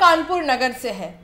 कानपुर नगर से है।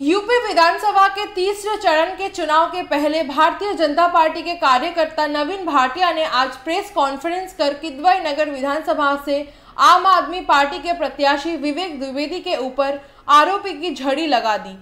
यूपी विधानसभा के तीसरे चरण के चुनाव के पहले भारतीय जनता पार्टी के कार्यकर्ता नवीन भाटिया ने आज प्रेस कॉन्फ्रेंस कर किदवई नगर विधानसभा से आम आदमी पार्टी के प्रत्याशी विवेक द्विवेदी के ऊपर आरोपी की झड़ी लगा दी।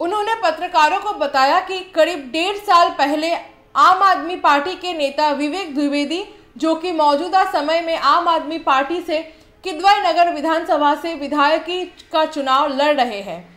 उन्होंने पत्रकारों को बताया कि करीब डेढ़ साल पहले आम आदमी पार्टी के नेता विवेक द्विवेदी, जो कि मौजूदा समय में आम आदमी पार्टी से किदवई नगर विधानसभा से विधायकी का चुनाव लड़ रहे हैं।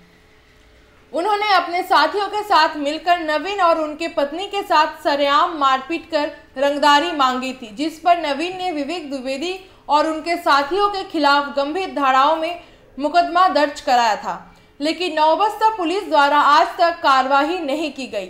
उन्होंने अपने साथियों के साथ मिलकर नवीन और उनके पत्नी के साथ सरेआम मारपीट कर रंगदारी मांगी थी, जिस पर नवीन ने विवेक द्विवेदी और उनके साथियों के खिलाफ गंभीर धाराओं में मुकदमा दर्ज कराया था। लेकिन नौबस्ता पुलिस द्वारा आज तक कार्रवाई नहीं की गई।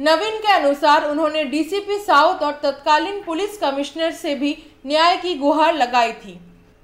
नवीन के अनुसार उन्होंने डीसीपी साउथ और तत्कालीन पुलिस कमिश्नर से भी न्याय की गुहार लगाई थी।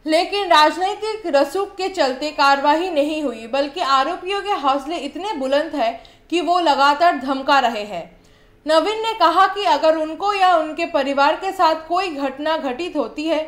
लेकिन राजनीतिक रसूख के चलते कार्रवाई नहीं हुई बल्कि आरोपियों के हौसले इतने बुलंद है कि वो लगातार धमका रहे हैं। नवीन ने कहा कि अगर उनको या उनके परिवार के साथ कोई घटना घटित होती है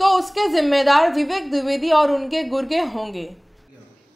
तो उसके जिम्मेदार विवेक द्विवेदी और उनके गुर्गे होंगे।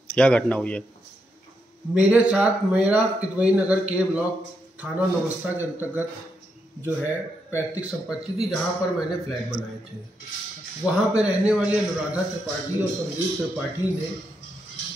क्या घटना हुई है? मेरे साथ मेरा किदवई नगर के ब्लॉक थाना नवस्था के अंतर्गत जो है पैतृक संपत्ति थी जहाँ पर मैंने फ्लैट बनाए थे। वहाँ पर रहने वाले अनुराधा त्रिपाठी और संदीप त्रिपाठी ने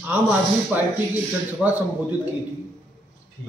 आम आदमी पार्टी की जनसभा संबोधित की थी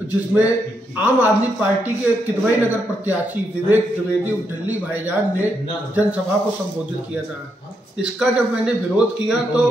जिसमें आम आदमी पार्टी के किदवई नगर प्रत्याशी विवेक द्विवेदी दिल्ली भाईजान ने जनसभा को संबोधित किया था। इसका जब मैंने विरोध किया तो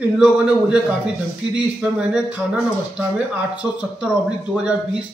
इन लोगों ने मुझे काफ़ी धमकी दी। इस पर मैंने थाना नवस्था में 870 ऑब्लिक 2020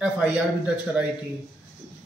एफआईआर भी दर्ज कराई थी।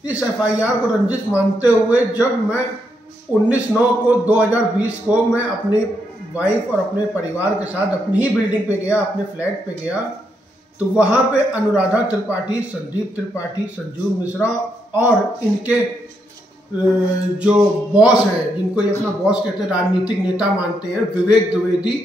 इस एफआईआर को रंजित मानते हुए जब मैं 19 नौ को 2020 को मैं अपनी वाइफ और अपने परिवार के साथ अपनी ही बिल्डिंग पे गया, अपने फ्लैट पे गया तो वहाँ पे अनुराधा त्रिपाठी, संदीप त्रिपाठी संजीव मिश्रा और इनके जो बॉस हैं, जिनको ये अपना बॉस कहते हैं, राजनीतिक नेता मानते हैं, विवेक द्विवेदी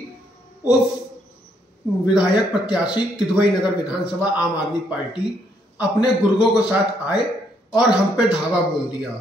उस विधायक प्रत्याशी किदवई नगर विधानसभा आम आदमी पार्टी, अपने गुर्गों के साथ आए और हम पे धावा बोल दिया।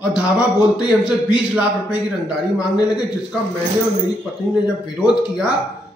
और धावा बोलते ही हमसे 20 लाख रुपए की रंगदारी मांगने लगे, जिसका मैंने और मेरी पत्नी ने जब विरोध किया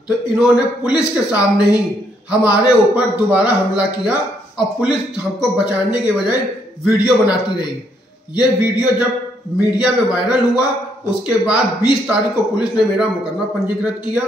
तो इन्होंने पुलिस के सामने ही हमारे ऊपर दोबारा हमला किया और पुलिस हमको बचाने के बजाय वीडियो बनाती रही। ये वीडियो जब मीडिया में वायरल हुआ, उसके बाद 20 तारीख को पुलिस ने मेरा मुकदमा पंजीकृत किया।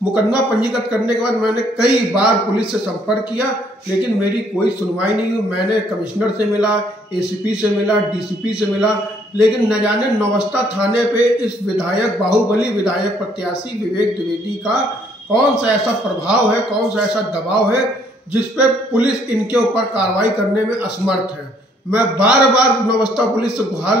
मुकदमा पंजीकृत करने के बाद मैंने कई बार पुलिस से संपर्क किया, लेकिन मेरी कोई सुनवाई नहीं हुई। मैंने कमिश्नर से मिला एसीपी से मिला डीसीपी से मिला, लेकिन न जाने नवस्था थाने पे इस विधायक, बाहुबली विधायक प्रत्याशी विवेक द्विवेदी का कौन सा ऐसा प्रभाव है, कौन सा ऐसा दबाव है, जिस जिसपे पुलिस इनके ऊपर कार्रवाई करने में असमर्थ है। मैं बार बार नवस्था पुलिस से गुहार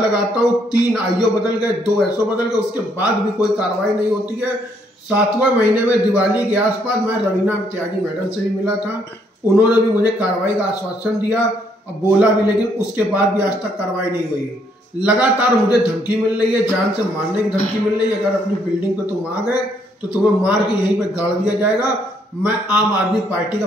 लगाता हूँ, तीन आईओ बदल गए, दो एसओ बदल गए, उसके बाद भी कोई कार्रवाई नहीं होती है। सातवें महीने में दिवाली के आसपास मैं रवीना त्यागी मैडम से भी मिला था। उन्होंने भी मुझे कार्रवाई का आश्वासन दिया। और बोला भी, लेकिन उसके बाद भी आज तक कार्रवाई नहीं हुई लगातार मुझे धमकी मिल रही है, जान से मारने की धमकी मिल रही है। अगर अपनी बिल्डिंग पे तुम आ गए तो तुम्हें मार के यहीं पे गाड़ दिया जाएगा। मैं आम आदमी पार्टी का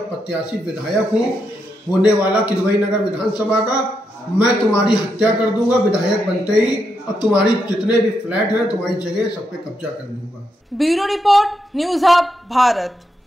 प्रत्याशी विधायक हूँ। होने वाला किदवई नगर विधानसभा का, मैं तुम्हारी हत्या कर दूँगा, विधायक बनते ही। और तुम्हारी जितने भी फ्लैट हैं, तुम्हारी जगह सब पे कब्जा कर लूँगा। Bureau report, news hub, Bharat.